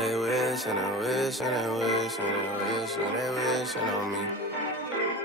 They wish and they wish and they wish and they wish and they wishing on me.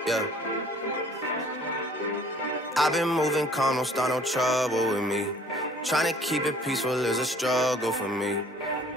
Yeah. I've been moving calm, don't start no trouble with me. Trying to keep it peaceful is a struggle for me.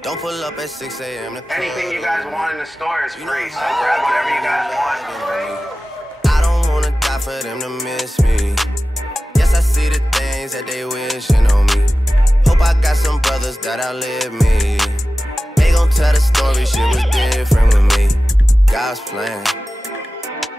Don't pull up at 6 a.m. to Anything you guys want in the store is free, so grab whatever you guys want. I don't wanna die for them to miss me. Yes, I see the things that they wishing on me. Hope I got some brothers that outlive me. They gon' tell the story, shit was different with me. God's plan,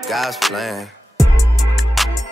God's plan.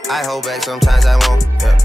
I hold back, sometimes I won't. Yeah.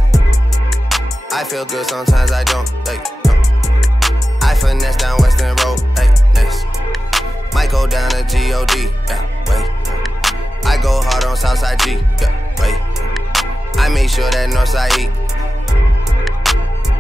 I feel good, sometimes I don't. Hey, no. I finesse down Western Road. Hey, next. Might go down to G-O-D. Yeah, wait. I go hard on Southside G. Yeah, wait. I make sure that Northside E.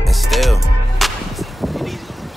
And still.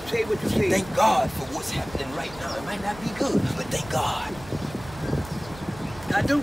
Say what you say. Thank God for what's happening right now. It might not be good, but thank God. I do.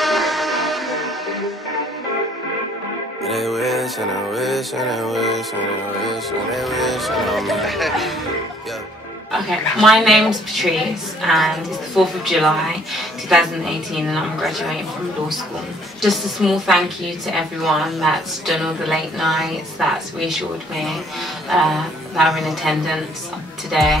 They wish and they wish and they wish and they wish and they wish on me. Yeah. Okay, my name's Patrice and it's the 4th of July 2018 and I'm graduating from law school. Just a small thank you to everyone that's done all the late nights, that's reassured me, uh, that are in attendance today.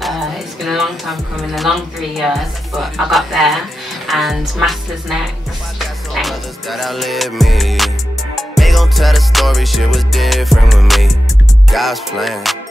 Uh, it's been a long time coming, a long three years, but I got there and Masters next. Thanks. They gon' tell the story, shit was different with me. God's plan.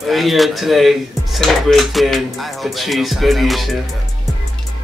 We're here today celebrating Patrice graduation.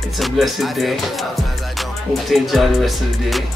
It's a blessed day. Hope to enjoy the rest of the day.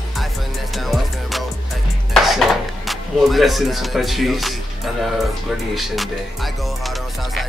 So, more blessings for Patrice on our uh, graduation day.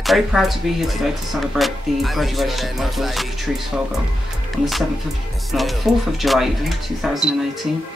Very proud to be here today to celebrate the graduation of my daughter Patrice Fogo on the 7th of, no, 4th of July even, 2018.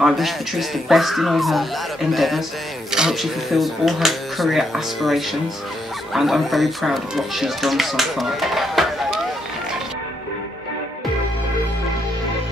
I wish Patrice the best in all her endeavours. I hope she fulfills all her career aspirations and I'm very proud of what she's done so far.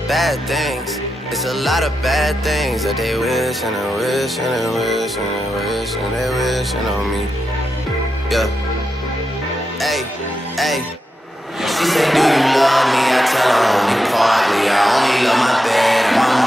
Bad things. It's a lot of bad things that they wish and they wish and they wish and they wish and they wishing on me. Yeah. Hey, hey. She say, Do you love me? I tell her only partly. I only love my bed and my mom.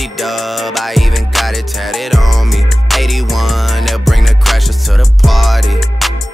I'm 50 dub, I even got it tatted on me. 81, they'll bring the crashers to the party.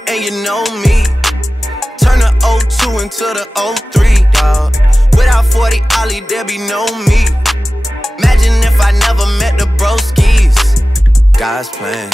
And you know me. Turn the 02 into the 03, dawg. Without 40 Ollie, there be no me. Imagine if I never met the broskies. God's plan,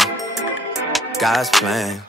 God's plan.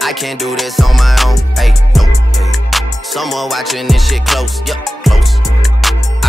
I can't do this on my own, hey, no, hey. Someone watching this shit close, yup, close.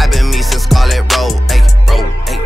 I've been me since Scarlet Road, hey, road, hey.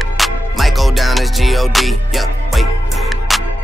Might go down as G-O-D, yup, wait.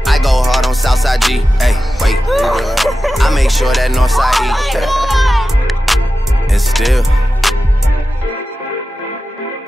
I go hard on Southside G, hey, wait. I make sure that Northside E, oh and still.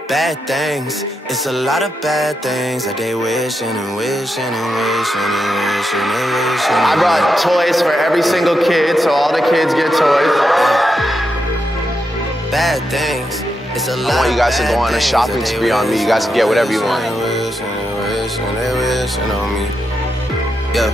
Bad things, it's a lot of bad things that they wishing and wishing and wishing and wishing and wishing. I brought toys for every single kid, so all the kids get toys. Bad things, it's a lot I want you guys to go on a shopping spree on me. You guys can get whatever you want. Yeah.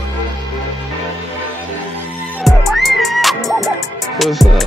What's up?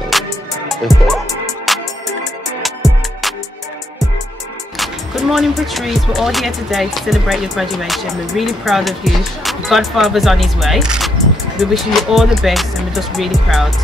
Good morning, Patrice. We're all here today to celebrate your graduation. We're really proud of you. Your godfather's on his way. We're wishing you all the best and we're just really proud.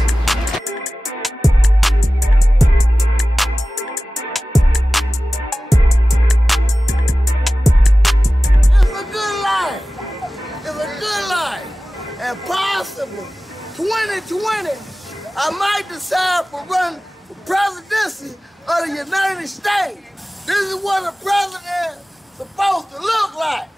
The United States. This is what a president is supposed to look like.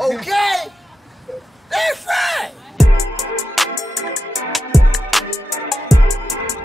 Okay? That's right.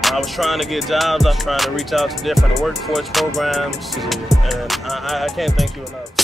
I was trying to get jobs. I was trying to reach out to different workforce programs, and I, I can't thank you enough.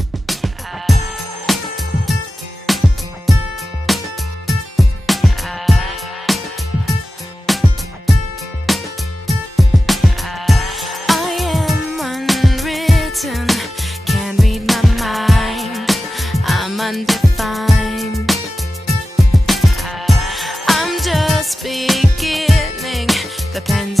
the pens.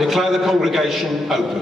I declare the congregation open.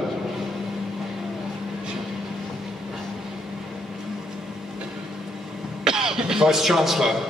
Vice Chancellor,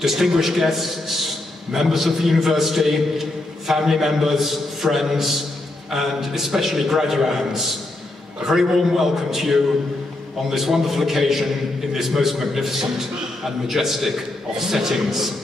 distinguished guests, members of the university, family members, friends, and especially graduands, a very warm welcome to you on this wonderful occasion in this most magnificent and majestic of settings.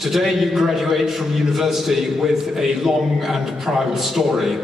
Today you graduate from university with a long and proud story.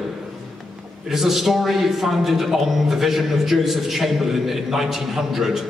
It is a story founded on the vision of Joseph Chamberlain in 1900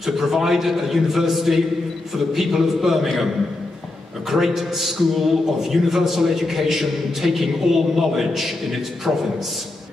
to provide a university for the people of Birmingham, a great school of universal education taking all knowledge in its province.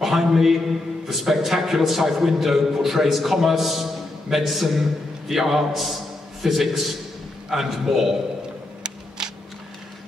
Behind me, the spectacular south window portrays commerce, medicine, the arts, physics, and more.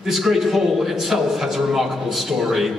This great hall itself has a remarkable story.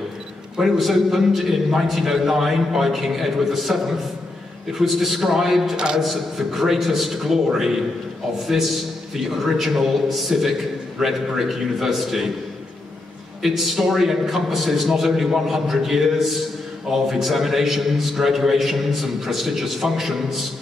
When it was opened in 1909 by King Edward VII, it was described as the greatest glory of this, the original civic red brick university. Its story encompasses not only 100 years of examinations, graduations, and prestigious functions,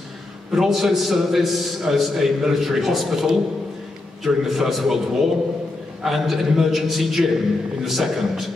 but also service as a military hospital, during the First World War and an emergency gym in the Second.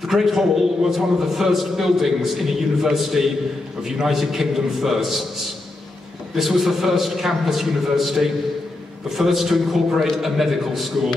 The Great Hall was one of the first buildings in a University of United Kingdom firsts. This was the first campus university, the first to incorporate a medical school,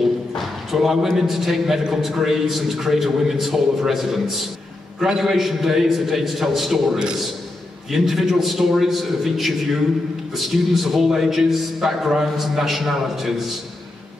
to allow women to take medical degrees and to create a women's hall of residence. Graduation day is a day to tell stories. The individual stories of each of you, the students of all ages, backgrounds and nationalities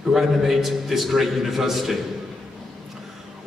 who animate this great university.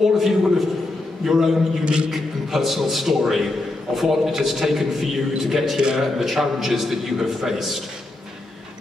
All of you will have your own unique and personal story of what it has taken for you to get here and the challenges that you have faced.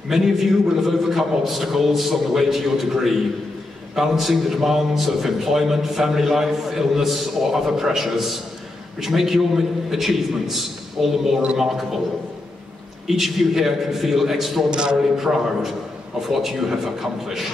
Many of you will have overcome obstacles on the way to your degree, balancing the demands of employment, family life, illness, or other pressures, which make your achievements all the more remarkable. Each of you here can feel extraordinarily proud of what you have accomplished.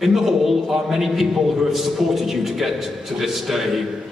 In the hall are many people who have supported you to get to this day.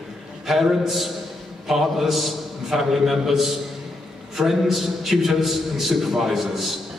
Parents, partners and family members, friends, tutors and supervisors.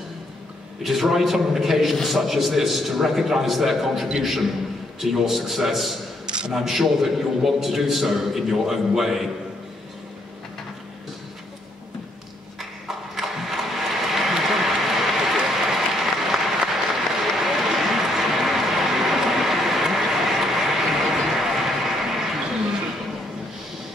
It is right on an occasion such as this to recognise their contribution to your success, and I'm sure that you'll want to do so in your own way.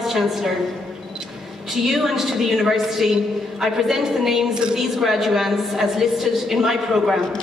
Vice-Chancellor, to you and to the University, I present the names of these graduates as listed in my programme,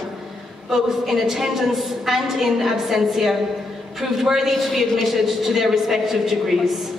both in attendance and in absentia, proved worthy to be admitted to their respective degrees.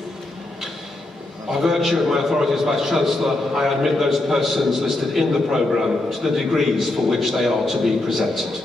By virtue of my authority as Vice-Chancellor, I admit those persons listed in the programme to the degrees for which they are to be presented.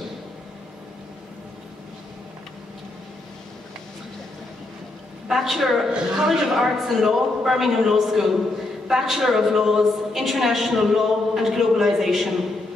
Bachelor, College of Arts Law, Birmingham Law School. Bachelor of Laws, International Law and Globalization.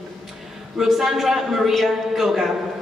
Roxandra Maria Goga.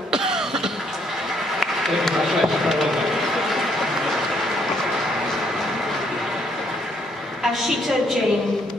Ashita Jain.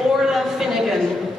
Orla Finnegan.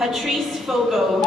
Patrice Fogo.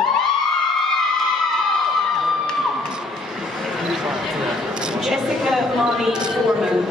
Jessica Molly Foreman.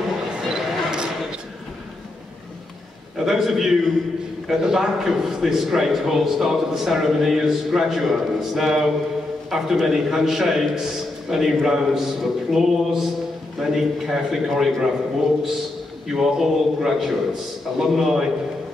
Now those of you at the back of this great hall started the ceremony as graduands. Now, after many handshakes, many rounds of applause, many carefully choreographed walks, you are all graduates, alumni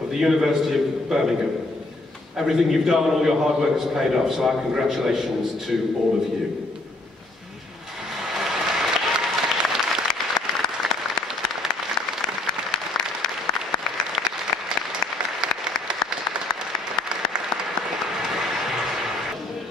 of the University of Birmingham. Everything you've done, all your hard work has paid off, so our congratulations to all of you.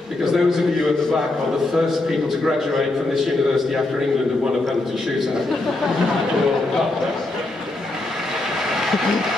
Because those of you at the back are the first people to graduate from this university after England have won a penalty shootout.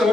So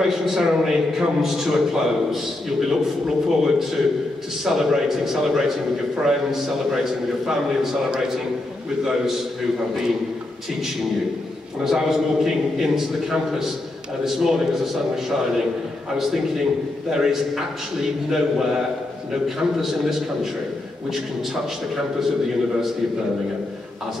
graduation ceremony comes to a close, you'll be look, look forward to, to celebrating, celebrating with your friends, celebrating with your family and celebrating with those who have been teaching you. And as I was walking into the campus uh, this morning as the sun was shining, I was thinking there is actually nowhere, no campus in this country which can touch the campus of the University of Birmingham as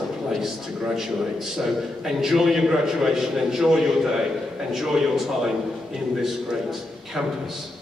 a place to graduate. So enjoy your graduation, enjoy your day, enjoy your time in this great campus.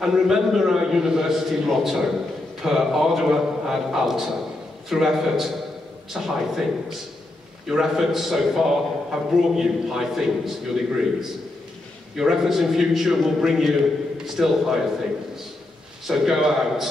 And remember our university motto, per ardua ad alta, through effort to high things. Your efforts so far have brought you high things, your degrees. Your efforts in future will bring you still higher things. So go out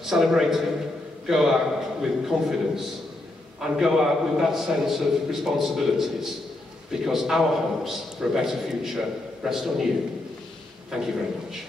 celebrating, go out with confidence, and go out with that sense of responsibilities, because our hopes for a better future rest on you. Thank you very much.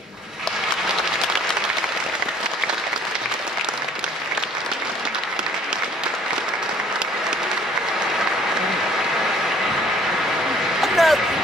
Nothing.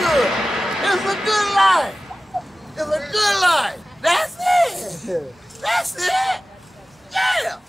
good. It's a good life. It's a good life. That's it. That's it. Yeah.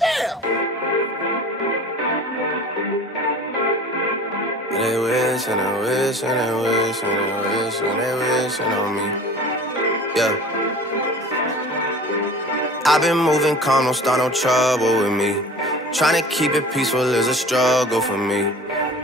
Yeah. They wish and they wish and they wish and they wish and they wishing on me. Yeah. I've been moving calm, don't start no trouble with me. Trying to keep it peaceful is a struggle for me.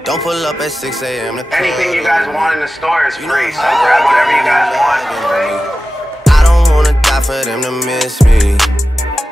Don't pull up at 6 a.m. to Anything you guys want in the store is free, so grab whatever you guys want. I don't wanna die for them to miss me.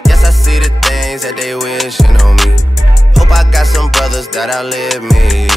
Yes, I see the things that they wishing on me. Hope I got some brothers that outlive me.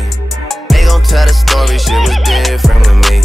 They gon' tell the story, shit was different with me.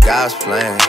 God's plan,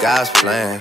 God's plan.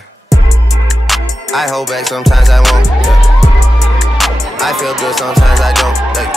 I hold back, sometimes I won't. Yeah. I feel good, sometimes I don't. Like,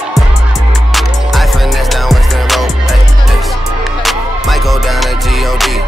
I finesse down Western Road. Yes. Might go down to G-O-D.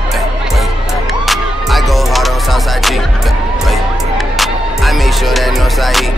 I go hard on Southside G. Yeah. I make sure that Northside E.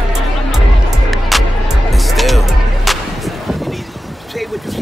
And still.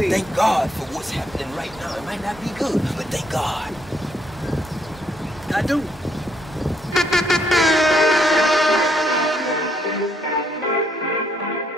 Thank God for what's happening right now. It might not be good, but thank God. I do.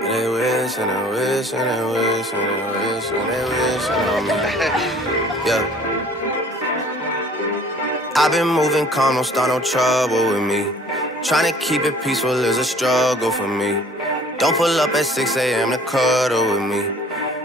They wish and they wish and they wish and they wish and they wish on me. yeah. I've been moving calm, don't start no trouble with me. Trying to keep it peaceful is a struggle for me. Don't pull up at 6 a.m. to cuddle with me.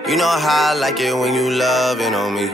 You know how I like it when you loving on me.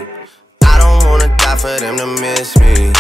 I don't wanna die for them to miss me.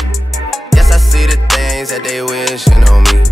Yes, I see the things that they wishing on me.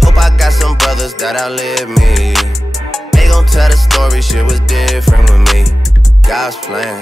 Hope I got some brothers that outlive me. They gon' tell the story, shit was different with me. God's plan,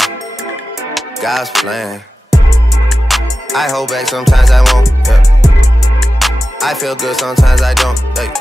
God's plan. I hold back, sometimes I won't. Yeah. I feel good, sometimes I don't. Like,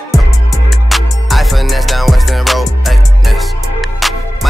I finesse down Western Road. Like, next.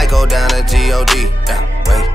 Might go down to G-O-D. Yeah, wait.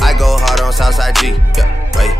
I go hard on Southside G. Yeah, wait.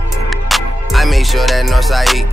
I make sure that Northside E.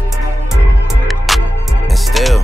And still.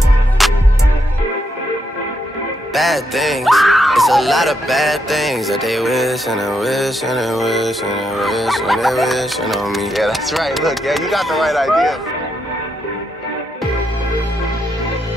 Bad things. It's a lot of bad things that they wish and they wish and they wish and they wish and they wishing on me. Yeah, that's right. Look, yeah, you got the right idea.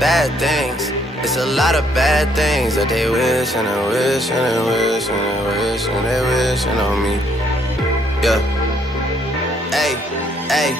Bad things. It's a lot of bad things that they wish and they wish and they wish and they wish and they wishing on me. Yeah. Hey, hey.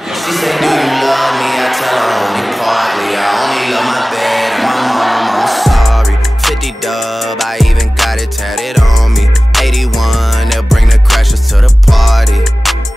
She said, Do you love me? I tell her only partly. I only love my bed and my mom. I'm sorry. 50 dub, I even got it tatted on me. 81, they'll bring the crashers to the party.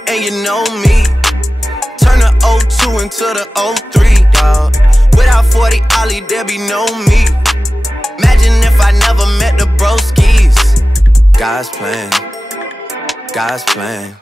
And you know me. Turn the 02 into the 03, dawg. Without 40 Ollie, there be no me. Imagine if I never met the broskies. God's plan, God's plan.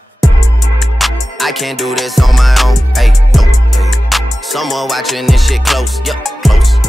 I can't do this on my own, hey, no, hey. Someone watching this shit close, yup, close.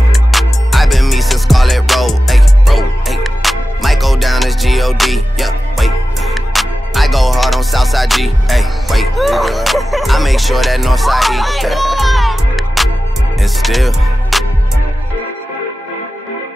I've been me since Scarlet Road, hey, road, hey. Might go down as G-O-D, yup, wait. I go hard on Southside G, hey, wait. I make sure that Northside E, oh yeah. And still.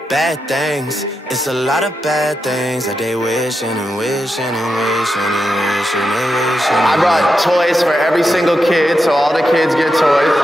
Bad things, it's a lot of bad things that they wishing and wishing and wishing and wishing and wishing. I brought toys for every single kid, so all the kids get toys.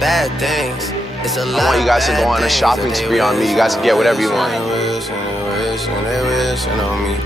Bad things, it's a lot I want you guys to go on a shopping spree on me. You guys can get whatever you want. Wishing and wishing and they wishing on me.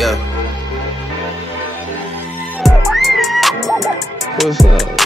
Yeah. What's up?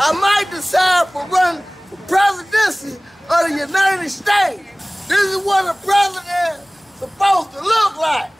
I might decide for running for presidency of the United States. This is what a president is supposed to look like.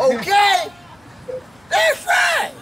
Okay? That's right.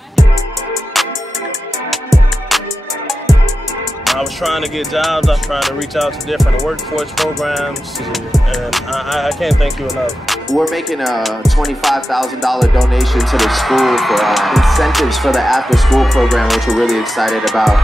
I was trying to get jobs. I was trying to reach out to different workforce programs, and I, I- I can't thank you enough. we're making a $25,000 donation to the school for uh, incentives for the after school program, which we're really excited about.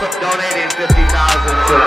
We're donating 50000 to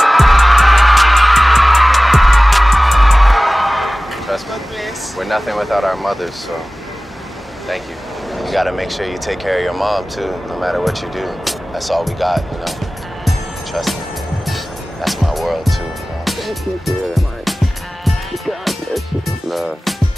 Trust me, we're nothing without our mothers, so thank you. You gotta make sure you take care of your mom too, no matter what you do. That's all we got, you know? Trust me. That's my world too, Thank you know? Love.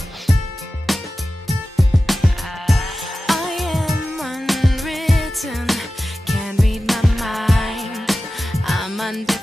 I'm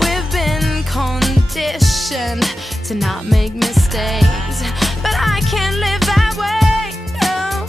We've been conditioned to not make mistakes, but I can't live that way. No.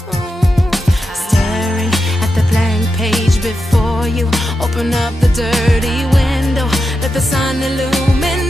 Staring at the blank page before you, open up the dirty window, let the sun illuminate.